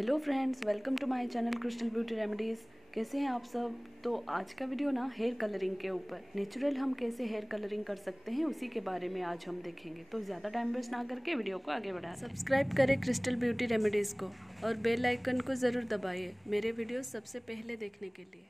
Hello friends welcome to my channel crystal beauty remedies कैसे हैं आप सब? तो आज का वीडियो ना हेयर कलरिंग के ऊपर. नेचुरल हम कैसे हेयर कलरिंग कर सकते हैं उसी के बारे में आज हम देखेंगे. तो ज़्यादा टाइम वेस्ट ना करके वीडियो को आगे बढ़ा सब्सक्राइब करें क्रिस्टल ब्यूटी रेमेडीज़ को और बेलाइकन को ज़रूर दबाइए मेरे वीडियो सबसे पहले देखने के लिए.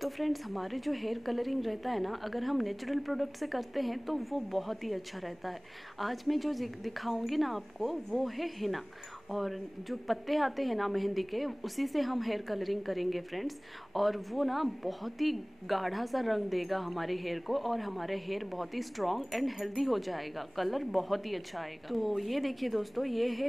तो फ्रेंड्स हमारे जो हेयर कलरिंग रहता है ना, अगर हम नेचुरल प्रोडक्ट से करते हैं तो वो बहुत ही अच्छा रहता है। आज मैं जो दिखाऊँगी ना आपको, वो है हिना और जो पत्ते आते हैं ना मेहंदी के, उसी से हम हेयर कलरिंग करेंगे फ्रेंड्स और वो ना बहुत ही गाढ़ा सा रंग देगा हमारे हेयर को, और हमारे हेयर बहुत ही स्ट्रॉन्ग एंड हेल्दी हो जाएगा। कलर बहुत ही अच्छा आएगा। तो ये देखिए दोस्तों, ये है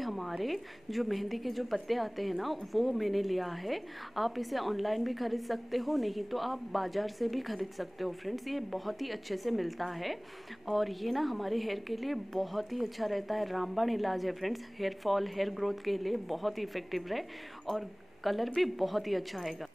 हमारे जो मेहंदी के जो पत्ते आते हैं ना, वो मैंने लिया है। आप इसे ऑनलाइन भी खरीद सकते हो, नहीं तो आप बाज़ार से भी खरीद सकते हो फ्रेंड्स ये बहुत ही अच्छे से मिलता है और ये ना हमारे हेयर के लिए बहुत ही अच्छा रहता है, रामबाण इलाज है friends hair fall hair growth के लिए बहुत ही इफ़ेक्टिव रहे और कलर भी बहुत ही अच्छा आएगा।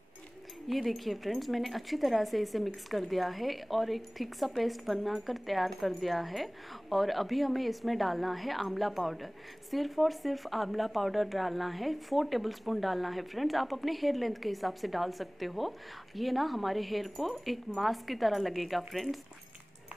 ये देखिए फ्रेंड्स मैंने अच्छी तरह से इसे मिक्स कर दिया है और एक थिक सा पेस्ट बनाकर तैयार कर दिया है और अभी हमें इसमें डालना है आंवला पाउडर सिर्फ़ और सिर्फ़ आंवला पाउडर डालना है फोर टेबल स्पून डालना है फ्रेंड्स आप अपने हेयर लेंथ के हिसाब से डाल सकते हो। ये ना हमारे हेयर को एक मास्क की तरह लगेगा फ्रेंड्स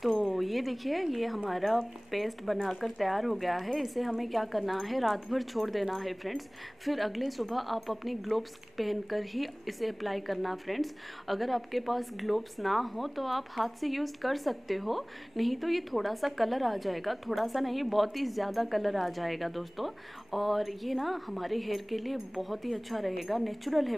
तो ये देखिए, ये हमारा पेस्ट बनाकर तैयार हो गया है। इसे हमें क्या करना है? रात भर छोड़ देना है फ्रेंड्स फिर अगले सुबह आप अपनी ग्लोब्स पहनकर ही इसे अप्लाई करना फ्रेंड्स अगर आपके पास ग्लोब्स ना हो तो आप हाथ से यूज़ कर सकते हो। नहीं तो ये थोड़ा सा कलर आ जाएगा। थोड़ा सा नहीं, बहुत ही ज़्यादा कलर आ जाएगा, दोस्तों. और ये ना हमारे हेयर के लिए बहुत ही अच्छा रहेगा। नेचुरल है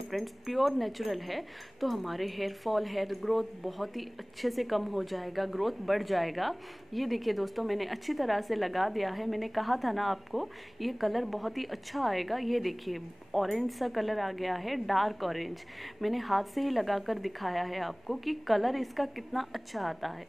फ्रेंड्स प्योर नेचुरल है। तो हमारे हेयर फॉल हेयर ग्रोथ बहुत ही अच्छे से कम हो जाएगा। ग्रोथ बढ़ जाएगा। ये देखिए दोस्तों, मैंने अच्छी तरह से लगा दिया है। मैंने कहा था ना आपको, ये कलर बहुत ही अच्छा आएगा। ये देखिए ऑरेंज सा कलर आ गया है डार्क ऑरेंज मैंने हाथ से ही लगा कर दिखाया है आपको कि कलर इसका कितना अच्छा आता है।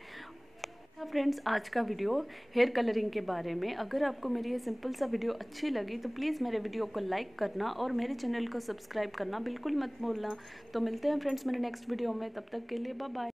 था फ्रेंड्स आज का वीडियो हेयर कलरिंग के बारे में। अगर आपको मेरी ये सिंपल सा वीडियो अच्छी लगी तो प्लीज़ मेरे वीडियो को लाइक करना और मेरे चैनल को सब्सक्राइब करना बिल्कुल मत भूलना। तो मिलते हैं फ्रेंड्स मेरे नेक्स्ट वीडियो में। तब तक के लिए बाय बाय